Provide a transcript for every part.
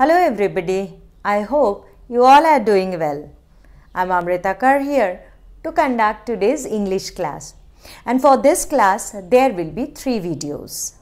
Hello everybody. I hope you all are doing well. I'm Amrita Kar here to conduct today's English class. And for this class, there will be three videos.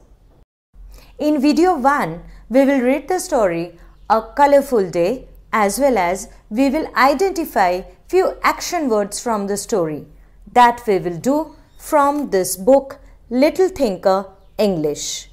In video 1, we will read the story A Colorful Day as well as we will identify few action words from the story that we will do from this book Little Thinker English.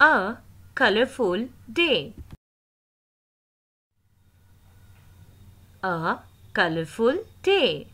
A colorful day. A colorful day.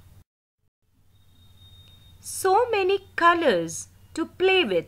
So many colors to play with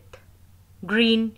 green,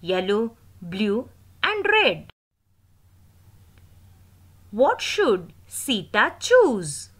yellow, blue, and red. What should Sita choose?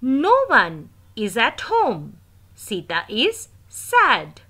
No one is at home. Sita is sad.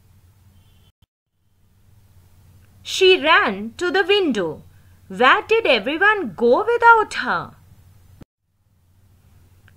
She ran to the window. Where did everyone go without her?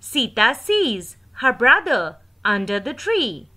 Sita sees her brother under the tree.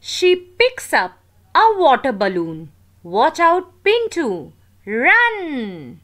She picks up a water balloon. Watch out, Pintu! Run!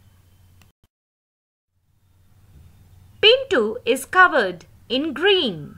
Pintu is covered in green.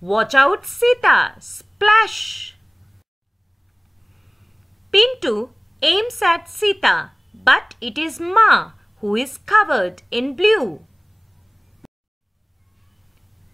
Watch out, Sita! Splash! Pintu aims at Sita, but it is Ma who is covered in blue.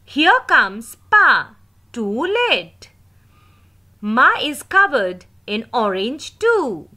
Here comes Pa. Too late. Ma is covered in orange too.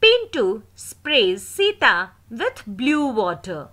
Pintu sprays Sita with blue water.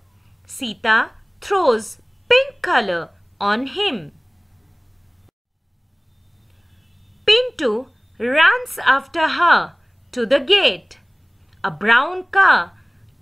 Sita throws pink color on him. Pintu runs after her to the gate. A brown car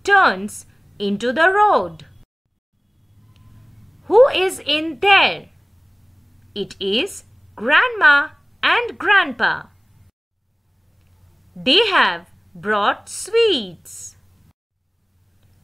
turns into the road. Who is in there? It is Grandma and Grandpa. They have brought sweets.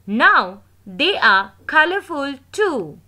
Now they are colorful too.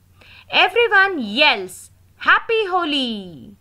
Everyone yells, Happy Holi!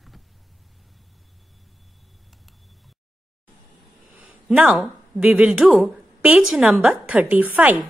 Now we will do page number 35.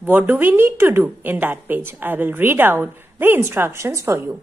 What do we need to do in that page? I will read out the instructions for you.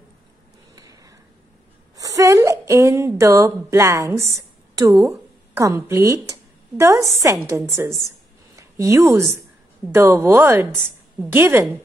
Fill in the blanks to complete the sentences. Use the words given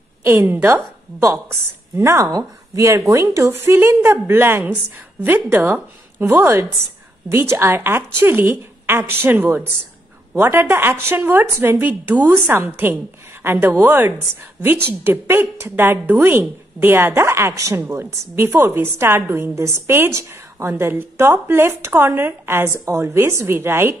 in the box. Now we are going to fill in the blanks with the words which are actually action words. What are the action words? When we do something and the words which depict that doing, they are the action words. Before we start doing this page, on the top left corner, as always, we write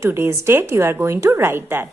today's date. You are going to write that.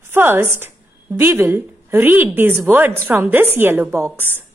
First, we will read these words from this yellow box.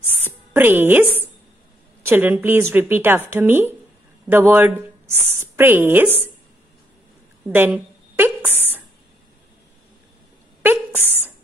Sprays. Children, please repeat after me. The word sprays. Then picks picks.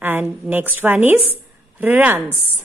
And next one is runs.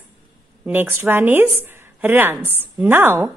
Next one is runs. Now,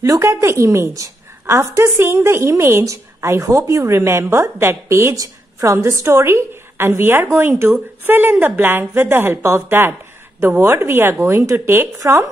look at the image. After seeing the image, I hope you remember that page from the story and we are going to fill in the blank with the help of that. The word we are going to take from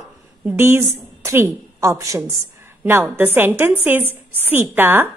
these three options. Now, the sentence is Sita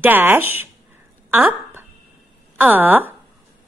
dash up a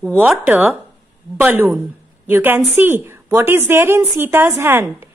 water balloon. You can see what is there in Sita's hand.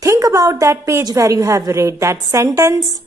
Think about that page where you have read that sentence.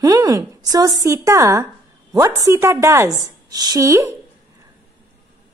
Hmm. So Sita, what Sita does? She,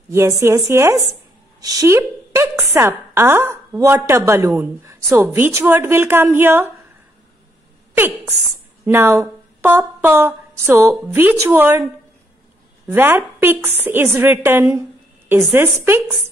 yes, yes, yes. She picks up a water balloon. So which word will come here? Picks. Now, papa. So which word where Picks is written, is this Picks?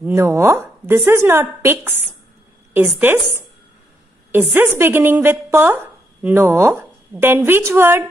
No, this is not Picks. Is this? Is this beginning with P? No. Then which word?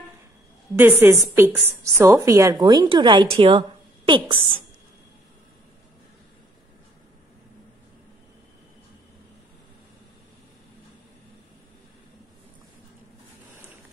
This is Picks. So we are going to write here Picks.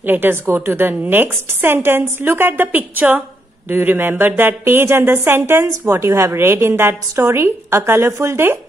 Let us go to the next sentence. Look at the picture. Do you remember that page and the sentence? What you have read in that story? A colorful day?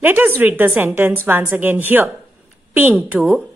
Let us read the sentence once again here. Pintu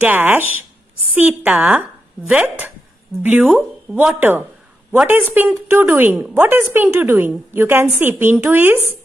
dash Sita with blue water. What is Pintu doing? What is Pintu doing? You can see Pintu is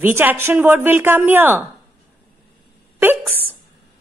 which action word will come here? Picks.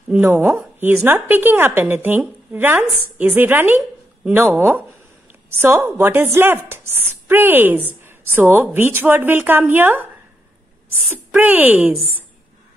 No, he is not picking up anything. Runs. Is he running? No. So, what is left? Sprays. So, which word will come here? Sprays.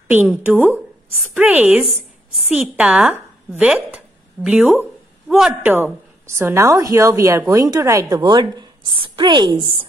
Pintu sprays Sita with blue water. So, now here we are going to write the word sprays.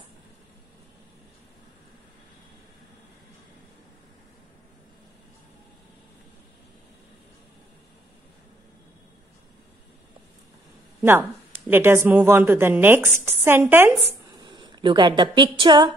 Now, let us move on to the next sentence. Look at the picture.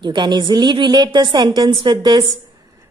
You can easily relate the sentence with this.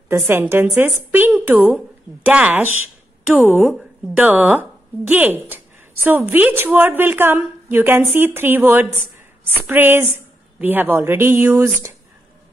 The sentence is Pintu dash to the gate. So which word will come? You can see three words. Sprays we have already used.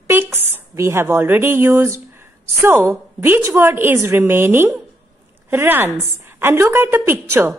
Picks we have already used. So which word is remaining? Runs. And look at the picture.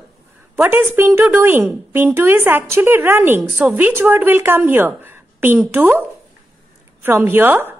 What is Pintu doing? Pintu is actually running. So which word will come here? Pintu. From here,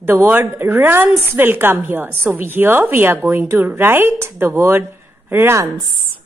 the word runs will come here. So we, here we are going to write the word runs.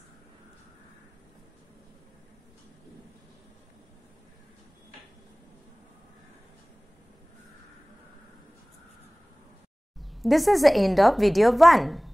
This is the end of video 1.